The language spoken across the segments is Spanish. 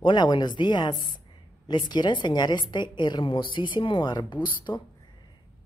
Hola, buenos días. Les quiero enseñar este hermosísimo arbusto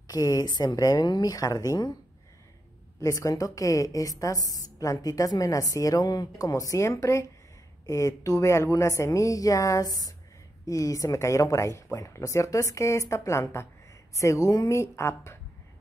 que sembré en mi jardín. Les cuento que estas plantitas me nacieron como siempre. Eh, tuve algunas semillas y se me cayeron por ahí. Bueno, lo cierto es que esta planta, según mi app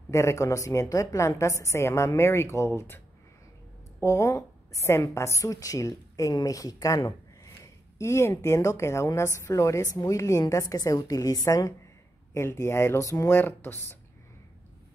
de reconocimiento de plantas, se llama Marigold o Cempasúchil en mexicano y entiendo que da unas flores muy lindas que se utilizan el Día de los Muertos.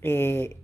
Eh,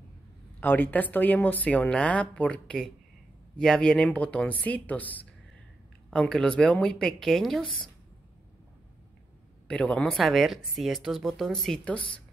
ahorita estoy emocionada porque ya vienen botoncitos, aunque los veo muy pequeños, pero vamos a ver si estos botoncitos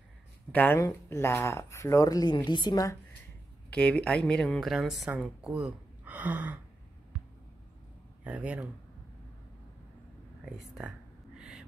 dan la flor lindísima que... Ay, miren, un gran zancudo. ¿Ya vieron?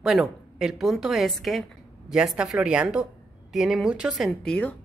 Bueno, el punto es que ya está floreando. Tiene mucho sentido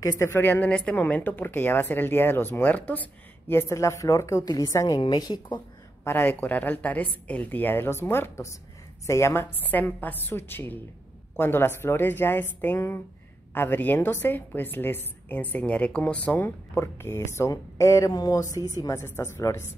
que esté floreando en este momento porque ya va a ser el Día de los Muertos. Y esta es la flor que utilizan en México para decorar altares el Día de los Muertos. Se llama cempasúchil. Cuando las flores ya estén abriéndose, pues les enseñaré cómo son porque son hermosísimas estas flores.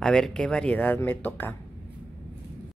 A ver qué variedad me toca.